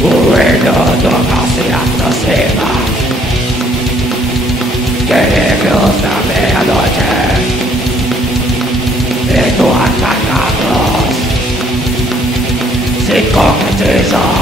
O inodoma se aproxima Inimigos da meia-noite Vindo atacados Se concretizam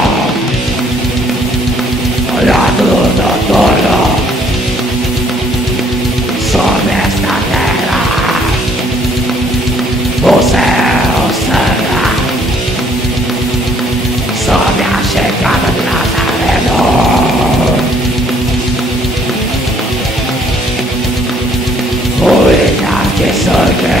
sangue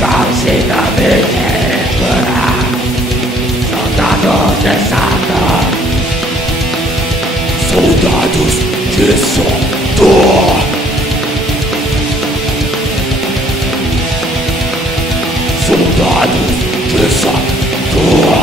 Toxicamente impura Soldados de Satan Soldados de Satan Soldados de Satan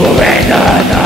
Moving on.